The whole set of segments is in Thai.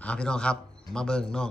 เอาพี่น้องครับ มาเบิ่งน้อง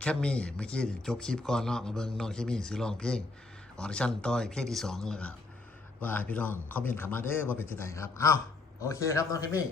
แคมมี่เมื่อกี้จบคลิปก่อนเนาะมาเบิ่งน้องแคมมี่สิร้องเพลงออดิชั่นต่อยเพลงที่สองแล้วก็ว่าให้พี่น้องคอมเมนต์เข้ามาเด้อว่าเป็นจังไดครับอ้าวโอเคครับน้องแคมมี่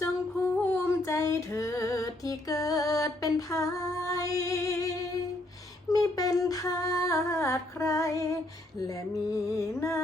จงภูมิใจเถิดที่เกิดเป็นไทยมิเป็นทาสใคร และมีน้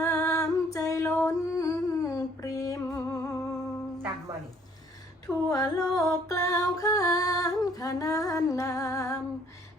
ำใจล้นปริมจำมาดิ ทั่วโลกกล่าวขานขนานนาม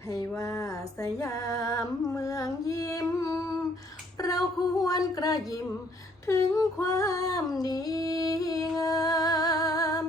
ให้ว่าสยามเมืองยิ้ม เราควรกระยิมถึงความดีงาม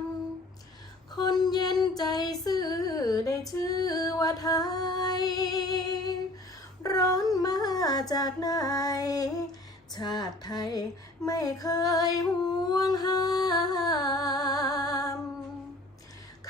คนเย็นใจซื่อได้ชื่อว่าไทย ร้อนมาจากไหนชาติไทยไม่เคยห่วงห้า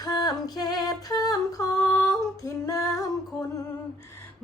ข้ามเขตข้ามของที่น้ำคุณ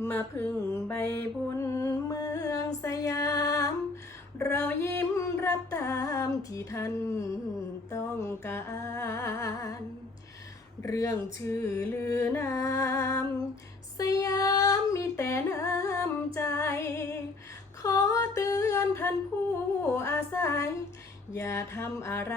มาพึ่งใบบุญเมืองสยาม เรายิ้มรับตามที่ท่านต้องการ เรื่องชื่อลือนามสยามมีแต่น้ำใจ ขอเตือนท่านผู้อาศัย อย่าทำอะไร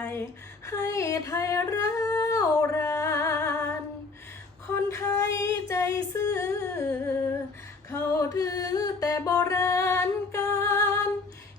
ให้ไทยร้าวราน คนไทยใจซื่อ เขาถือแต่โบราณการ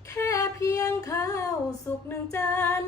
แค่เพียงข้าวสุกหนึ่งจาน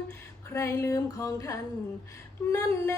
ใครลืมของท่าน นั่นเน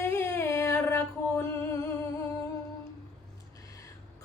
รคุณ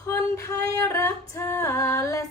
คนไทยรักชาและ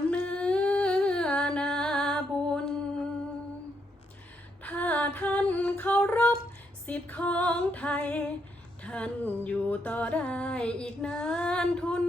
เปี่ยมเนื้อนาบุญ ถ้าท่านเคารพสิทธิ์ของไทย ท่านอยู่ต่อได้อีกนานทุน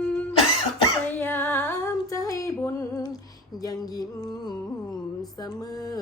สยามใจบุญ ยังยิ้มเสมอ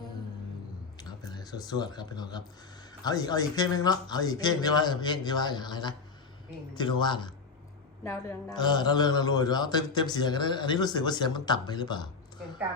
อืมเอาไปเลยสวดๆครับพี่น้องครับ เอาอีกเอาอีกเพลงหนึงเนาะเอาอีกเพลงที่ว่าเออเพลงที่ว่าอย่างไรนะเพลงที่รู้ว่าน่ะ ดาวเรืองดาวเออเราเรื่องเรารวยด้วยเอาเต็มเต็มเสียงกันนะอันนี้รู้สึกว่าเสียงมันต่ำไปหรือเปล่า เสียงต่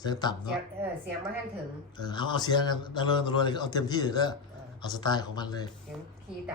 เสียงต่ำำเสียเนาะงเออเสียงมาให้ถึง เออเอาเอาเสียงกันเราเรื่องเรารวยเลยเอาเต็มที่เลยเด้อเออเอาสไตล์ของมันเลยเสียงคีย์ต่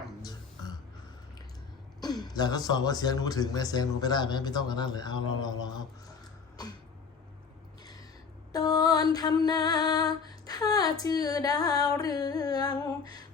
อ่าแล้วทดสอบว่าเสียงหนูถึงไหมเสียงหนูไปได้ไหมไม่ต้องกันนั่นเลยเอาลองลองลองเอาตอนทำนาข้าชื่อดาวเรือง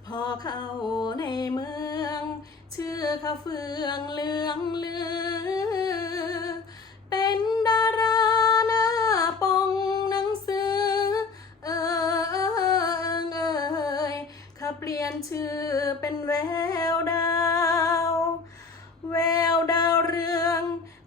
พอเข้าในเมืองชื่อ ข้าเฟืองเหลืองลือ เป็นดาราหน้าปงหนังสือ เออเออเอยข้าเปลี่ยนชื่อเป็นแววดาว แววดาวเรือง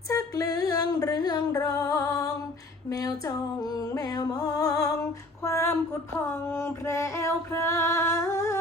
ชักเลืองเรื่องรอง แมวจ้องแมวมอง ความผุดพองแพรวพรา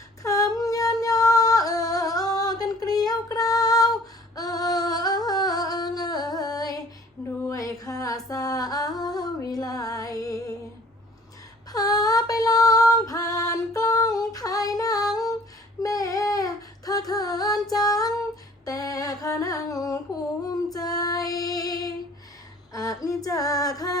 ข้า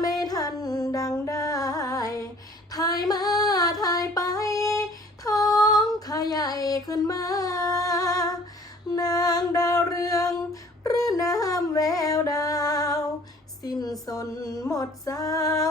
ไม่ทันดังได้ถ่ายมาถ่ายไป ท้องข้าใหญ่ขึ้นมา นางดาวเรืองหรือน้ำแววดาว สิ้นสนหมดสาว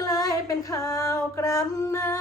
กลายเป็นข่าวกรำนา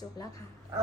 จบแล้วค่ะ เอา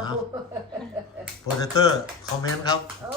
โปรเจคเตอร์คอมเมนต์ครับโอ้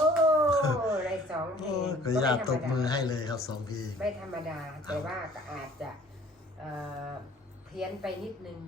ได้สองเพลโอ้งยก็อยากตบมือให้เลยครับสองเพลงไม่ธรรมดา แต่ว่าก็อาจจะเอ่อเพี้ยนไปนิดนึง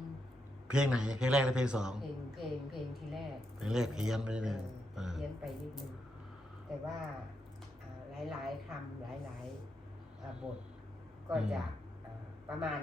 เพลงไหนเพลงแรกหรือเพลงสองเพลงเพลงเพลงที่แรกเพลงแรกเพี้ยนไปนิดเอนึงอเออเพี้ยนไปนิดนึง แต่ว่าหลายหลายๆคำหลายหลายๆอ่าบทก็จะอ่าประมาณ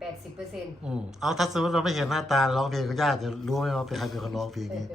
แปดสิบเปอร์เซ็นต์อืมเอาถ้าสมมติเราไม่เห็นหน้าตาร้องเพลงก็ยากจะรู้ไหมว่าเป็นใครเป็นคนร้องเพลงนี้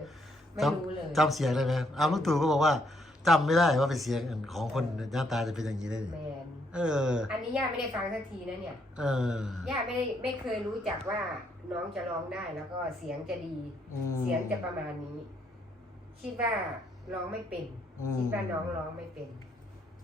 ไม่รู้เลยจำเสียงได้ไหมเอาลุงตู่ก็บอกว่าจำไม่ได้ว่าเป็นเสียงของคนหน้าตาจะเป็นอย่างนี้ได้แมนเออ อันนี้ย่าไม่ได้ฟังสักทีนะเนี่ย เออ ย่าไม่ได้ไม่เคยรู้จักว่าน้องจะร้องได้แล้วก็เสียงจะดี อืม เสียงจะประมาณนี้ คิดว่าร้องไม่เป็น อืม คิดว่าน้องร้องไม่เป็น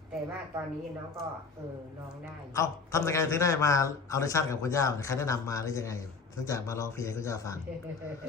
แต่ว่าตอนนี้น้องก็เออร้องได้อยู่เอ้าทำยังไงถึงได้มาเอาดิชั่นกับคุณย่าใครแนะนำมาได้ยังไงถึงจากมาร้องเพลงให้คุณย่าฟัง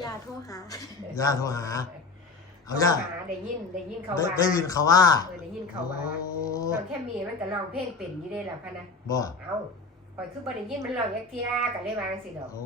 อย่าโทรหา ย่าโทรหา เอาเขาย่าหาได้ยินได้ยินเขาได้ว่าได้ยินเขาว่าเออได้ยินเขาว่าโอ้ตอนแค่มีมันก็ร้องเพลงเป็นอยู่ได้แหละพะนะบ่เอ้า ปล่อยคือบ่ได้ยินมันร้องยักเทียกันเลยวาจังสิดอก โอ้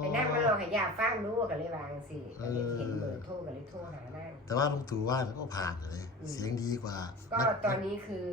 ไอ้นั่งมันร้องให้ยาฟังรู้กันเลยวาจังสิก็เลยเออเห็นเบอร์โทรกันเลยโทรหานั่งแต่ว่าลุงตู่ว่าก็ผ่านเลย อืม เสียงดีกว่าก็ตอนนี้คือ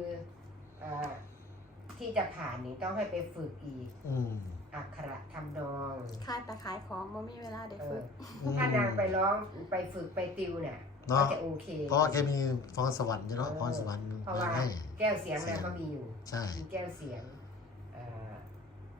เอ่อที่จะผ่านนี้ต้องให้ไปฝึกอีกอืมอักขระทำนองค่ายไปขายของบ่มีเวลาได้เอฝึอกอืมถ้านางไปร้องไปฝึกไปติวเนี่ยเนาะก็จะโอเค เพราะว่าแกมีพรสวรรค์อยู่เนาะเออพรสวรรค์เพราะว่าให้ แก้วเสียงนางก็มีอยู่ใช่ มีแก้วเสียงเอ่อ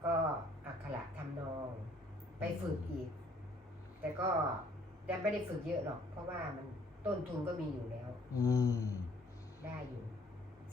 ก็อักขระทำนอง ไปฝึกอีก แต่ก็ยังไม่ได้ฝึกเยอะหรอก เพราะว่ามันต้นทุนก็มีอยู่แล้ว อืม ได้อยู่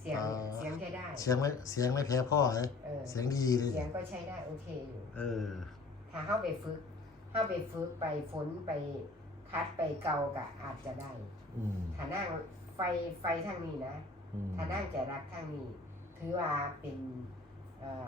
เสียงเอ่อเสียงใช้ได้ เสียงไม่เสียงไม่แพ้พ่อเลยเออ เสียงดีเลย เสียงก็ใช้ได้โอเคอยู่ เออ ถ้าเข้าไปฝึกเข้าไปฝึกไปฝนไปคัดไปเกากะอาจจะได้ อืมถ้านั่งไฟไฟทางนี้นะ อืมถ้านั่งใจรักทางนี้ ถือว่าเป็นเอ่อ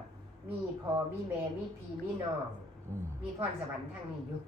มีพอมีแม่มีพี่มีน้อง อืม มีพรสวรรค์ทางนี้อยู่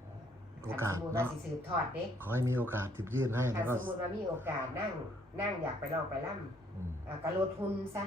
เอ่อโอกาสถ้สมมติว่าเนาะ สิสืบทอดเด็กขอให้มีโอกาสติบยื่นให้ถ้าแล้วก็สมมติว่ามีโอกาสนั่ง นั่งอยากไปลองไปล่อืมำอะก็ลดทุนซะ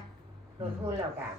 ลดทุนแล้วก็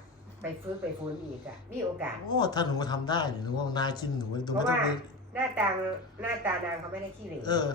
ไปฝึกไปฝนอีกอะมีโอกาส โอ้ถ้าหนูทำได้เนี่ยหนูว่านากินหนูหนูเพไม่ราะต้องว่าไปหน้าตาหน้าตานางเขาไม่ได้ขี้เหร่เออ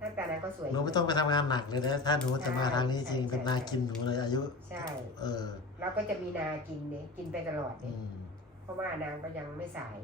หน้าตานางก็สวย หนูไม่ต้องไปทำงานหนักเลยนะ ถ้าหนูจะมาทางนี้จริงใช่เป็นนากินหนูเลยอายุ ใช่ เออ เราก็จะมีนากินเนี่ยกินไปตลอดอืเนี่ยมเพราะว่านางก็ยังไม่สาย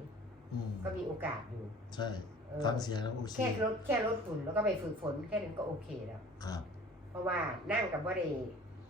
อืมก็มีโอกาสอยู่ ใช่เออฟังเสียงแล้วโอเคแค่ลดแค่ลดฝุ่นแล้วก็ไปฝึกฝนแค่นั้นก็โอเคแล้วครับ เพราะว่านั่งกับว่าได้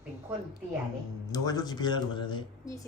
เป็นคนเตี้ยเนี่ยอืมหนูอายุกี่ปีแล้วหนูตอนนี้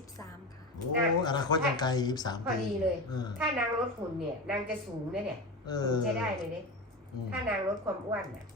23ค่ะโอ้อนาคตยังไกลยี่สิบสามพอปีดีเลยเออถ้านางลดหุ่นเนี่ย นางจะสูงเนี่ยเนี่ยเออใช้ได้เลยเนี่ยอืมถ้านางลดความอ้วนน่ะ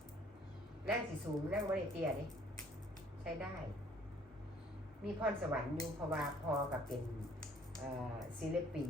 นั่งสิสูงนั่งไม่ได้เตี้ยเนี่ยใช้ได้ มีพรสวรรค์อยู่เพราะว่าพอกับเป็นเอ่อศิลปิน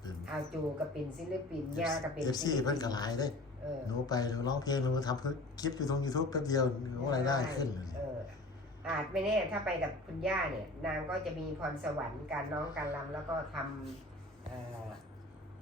เป็นอาจูก็เป็นศิลปินยาก็เป็นเอฟซีเพิ่นก็หลายได้เออ หนูไปหนูร้องเพลงหนูทำคลิปอยู่ตรงยูทูบแป๊บเดียวหนูรายได้ขึ้นเลย เอออาจไม่แน่ถ้าไปกับคุณย่าเนี่ย นางก็จะมีพรสวรรค์การร้องการรำแล้วก็ทำเอ่อ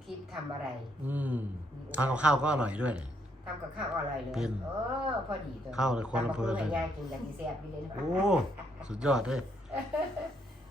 คลิปทำอะไรอืมมีโอทำกับข้าวก็อร่อยด้วยเนี่ย ทำกับข้าวอร่อยเลยเป็นเออพอดีตัวข้าวเลยคนละทำกับเพลินให้ย่ากินกันที่แซ่บไปเลยนะโอ้ สุดยอดเลย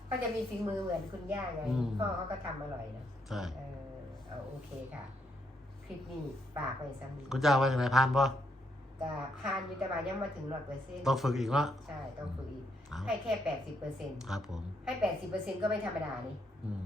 ก็จะมีฝีมือเหมือนคุณย่าไงอืม พ่อเขาก็ทำอร่อยนะใช่เออเอาโอเคค่ะ คลิปนี้ฝากไปซ้ำนี้คุณเจ้าว่าอย่างไรพานป่ะกาพานอยุตบายังมาถึงร้อยเปอร์เซ็นต์ต้องฝึกอีกเนาะใช่ต้องฝึกอีก เอาให้แค่แปดสิบเปอร์เซ็นต์ครับผม ให้แปดสิบเปอร์เซ็นต์ก็ไม่ธรรมดานี่อืม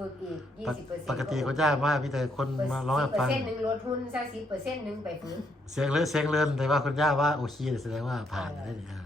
ฝึกอีกยี่ปกสิบเปอร์เซ็นต์ปกติคุณเจ้าว่ามีแต่คนมาร้องให้เปอฟัร์งเซ็นต์หนึ่งลดทุนสักสิบเปอร์เซ็นต์หนึ่งไปฝึก เสียงเลื่อนเสียงเลื่อนแต่ว่าคุณย่าว่าโอเคแสดงว่าผ่านได้เลยอ่า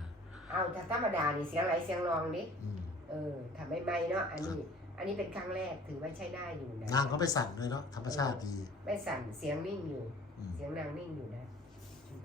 เอาถ้าธรรมดานี่เสียงไหลเสียงรองดิอืมเออทำไม่ไม่เนาะอันนี้ อันนี้เป็นครั้งแรกถือว่าใช้ได้อยู่นะงานเขาไปสั่นเลยเนาะธรรมชาติดีไม่สั่นเสียงนิ่งอยู่ อืม เสียงนางนิ่งอยู่นะ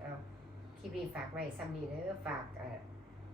เอาคลิปนี้ฝากไว้ซ้ำนี้เด้อฝากอ่า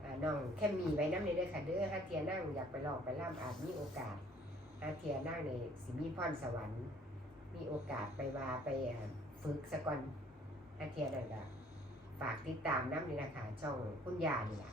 อ่าน้องแค่มีไว้น้ำในเด้อค่ะเด้อถ้าเทียนั่งอยากไปลองไปล่ำอาจมีโอกาสถ้าเทียนั่งในสิมีพรสวรรค์ มีโอกาสไปว่าไปอ่าฝึกสะก่อนถ้าเทียนั่นก็ฝากติดตามน้ำนี่นะคะช่องคุณยานี่แหละ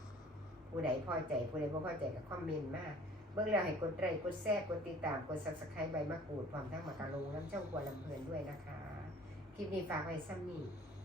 ผู้ใดพอใจผู้ใดบ่พอใจก็คอมเมนต์มาเบิ่งแล้วให้กดไลค์กดแชร์กดติดตามกด subscribe ใบมะกรูดพร้อมทั้งมะกะลงน้ำช่องครัวลำเพลินด้วยนะคะ คลิปนี้ฝากไว้ซ้ำนี่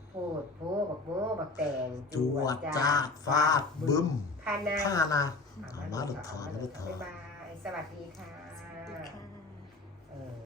โพดโพบักโมบักแตงจวดจ้าดฟาดบึ้มพานาท่านะเอาเอามาหลุดถอนมาหลุดถอนบ๊ายบาย สวัสดีค่ะ